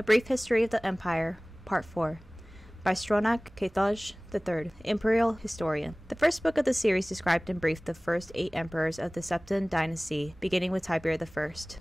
A Brief History of the Empire, Part 4, by Stronach k'Thojj III, Imperial Historian. The first book of the series described in brief the first eight emperors of the Septim dynasty, beginning with Tiber I.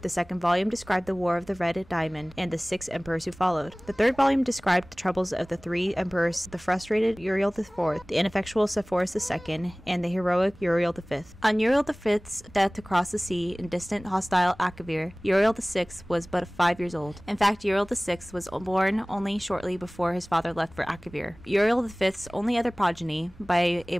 The second volume described the War of the Red Diamond and the six emperors who followed. The third volume described the troubles of the three emperors, the frustrated Uriel IV, the ineffectual Cephorus II, and the heroic Uriel V. On Uriel V's death across the sea in distant hostile Akavir, Uriel VI was but five years old. In fact, Uriel VI was born only shortly before his father left for Akavir. Uriel V's only other progeny by a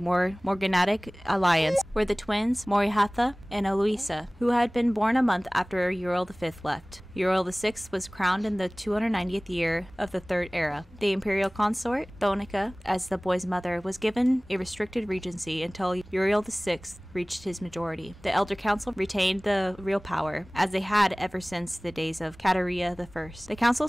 more morganatic alliance were the twins Morihatha and Eloisa, who had been born a month after Uriel V left. Uriel VI was crowned in the 290th year of the Third Era. The imperial consort, Thonica, as the boy's mother, was given a restricted regency until Uriel VI reached his majority. The Elder Council retained the real power, as they had ever since the days of Katariah I. The council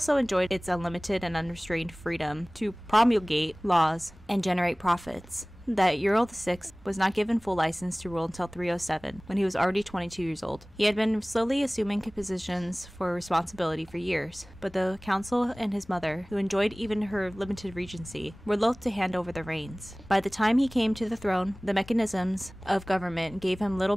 so enjoyed its unlimited and unrestrained freedom to promulgate laws and generate profits that Uriel VI was not given full license to rule until 307, when he was already 22 years old. He had been slowly assuming positions for responsibility for years, but the council and his mother, who enjoyed even her limited regency, were loath to hand over the reins. By the time he came to the throne, the mechanisms of government gave him little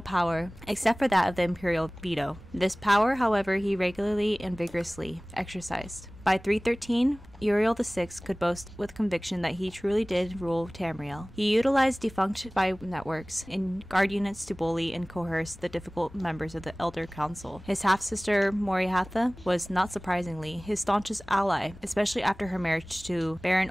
power, except for that of the imperial veto. This power, however, he regularly and vigorously exercised. By 313, Uriel VI could boast with conviction that he truly did rule Tamriel. He utilized defunct spy networks and guard units to bully and coerce the difficult members of the Elder Council. His half-sister Morihatha was, not surprisingly, his staunchest ally, especially after her marriage to Baron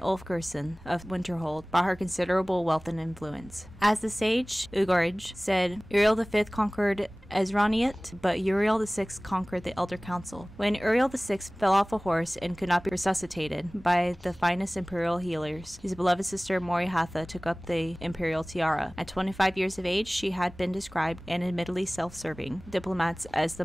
Ulfgerson of Winterhold brought her considerable wealth and influence. As the sage Ugorj said, Uriel V conquered Esroniet, but Uriel VI conquered the Elder Council. When Uriel VI fell off a horse and could not be resuscitated by the finest imperial healers, his beloved sister Morihatha took up the imperial tiara. At 25 years of age, she had been described, and admittedly self-serving, diplomats as the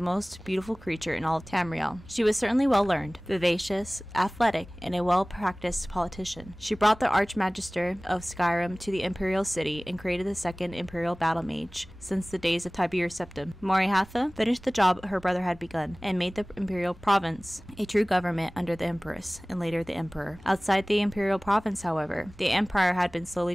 most beautiful creature in all of Tamriel. She was certainly well learned, vivacious, athletic, and a well-practiced politician. She brought the Archmagister of Skyrim to the imperial city and created the second imperial battle mage since the days of Tiberius Septim. Morihatha finished the job her brother had begun and made the imperial province a true government under the empress and later the emperor. Outside the imperial province, however, the empire had been slowly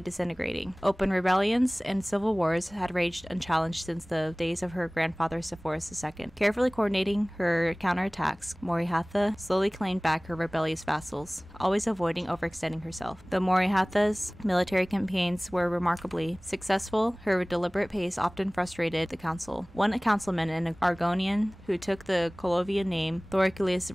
disintegrating. Open rebellions and civil wars had raged unchallenged since the days of her grandfather Cephorus II. Carefully coordinating her counterattacks, Morihatha slowly claimed back her rebellious vassals, always avoiding overextending herself. The Morihatha's military campaigns were remarkably successful. Her deliberate pace often frustrated the council. One councilman, and an Argonian who took the Colovian name Thoriclius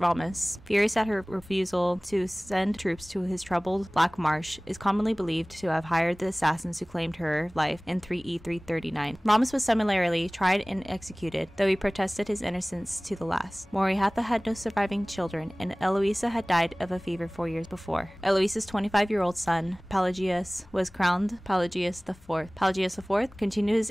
Ramus, furious at her refusal to send troops to his troubled Black Marsh, is commonly believed to have hired the assassins who claimed her life in 3E 339. Ramus was similarly tried and executed, though he protested his innocence to the last. Morihatha had no surviving children, and Eloisa had died of a fever four years before. Eloisa's 25-year-old son, Pelagius, was crowned Pelagius IV. Pelagius IV continued his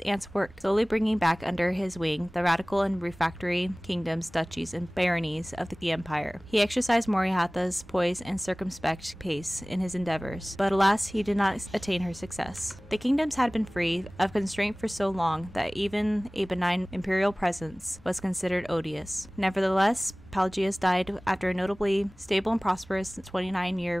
aunt's work, slowly bringing back under his wing the radical and refractory kingdoms, duchies, and baronies of the empire. He exercised Morihatha's poise and circumspect pace in his endeavors, but alas, he did not attain her success. The kingdoms had been free of constraint for so long that even a benign imperial presence was considered odious. Nevertheless, Pelagius died after a notably stable and prosperous 29 year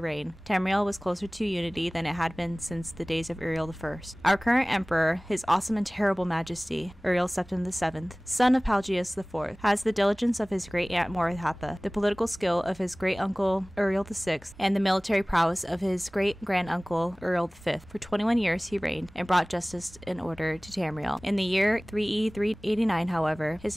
reign. Tamriel was closer to unity than it had been since the days of Uriel I. Our current emperor, his awesome and terrible majesty, Uriel Septim VII, son of Pelagius IV, has the diligence of his great aunt Morihatha, the political skill of his great uncle Uriel VI, and the military prowess of his great grand uncle Uriel V. For 21 years he reigned and brought justice and order to Tamriel. In the year 3E 389, however, his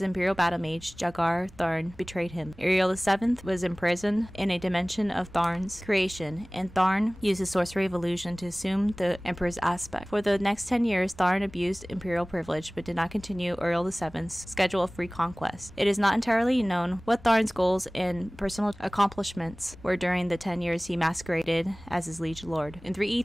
imperial battle mage Jagar Tharn betrayed him. Uriel VII was imprisoned in a dimension of Tharn's creation, and Tharn used his sorcery of illusion to assume the emperor's aspect. For the next 10 years, Tharn abused imperial privilege but did not continue Uriel VII's schedule of free conquest. It is not entirely known what Tharn's goals and personal accomplishments were during the 10 years he masqueraded as his liege lord. In 3E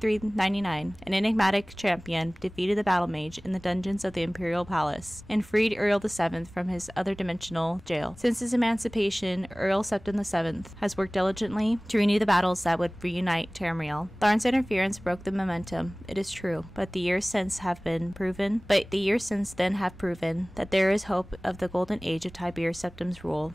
399, an enigmatic champion defeated the battle mage in the dungeons of the imperial palace and freed Uriel VII from his other dimensional jail. Since his emancipation, Earl Septim VII has worked diligently to renew the battles that would reunite Tamriel. Tharn's interference broke the momentum, it is true, but the years since have been proven, but the years since then have proven that there is hope of the golden age of Tiberius Septim's rule,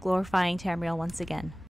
glorifying Tamriel once again.